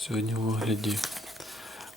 Сьогодні в огляді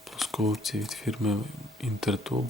плосковці від фірми Intertool.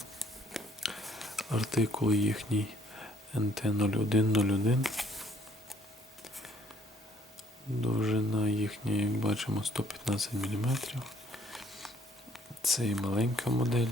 Артикул їхній NT0101. Довжина їхня, як бачимо, 115 мм. Це і маленька модель.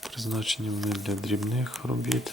Призначені вони для дрібних робіт,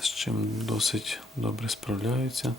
з чим досить добре справляються.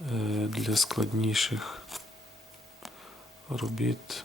Е, Для складніших робіт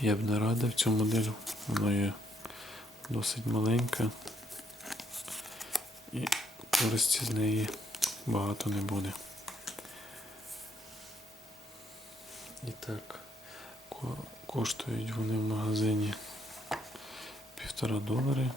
я б не радив цю модель. Вона є досить маленька і користі з неї багато не буде. І так, коштують вони в магазині півтора долари.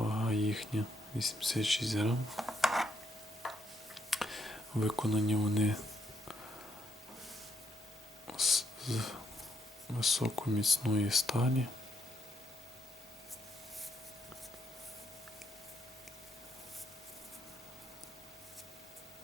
Вага їхня 86 грам. Виконані вони з, високоміцної сталі.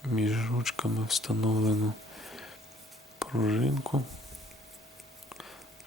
Між ручками встановлено пружинку,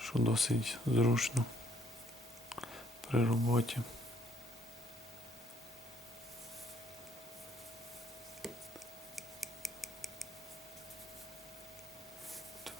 що досить зручно при роботі.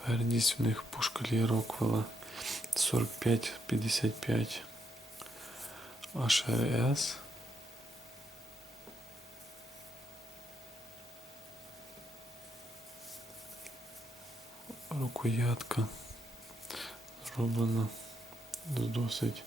Твердість в них по шкалі Роквелла 45-55 HRS. Рукоятка зроблена з досить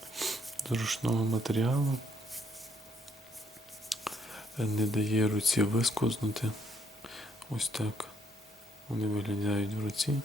зручного матеріалу. Не дає руці вискознути. Ось так вони виглядають в руці.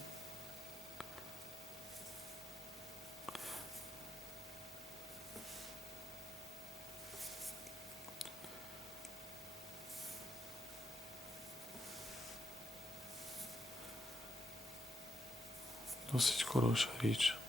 doce de coroa charite.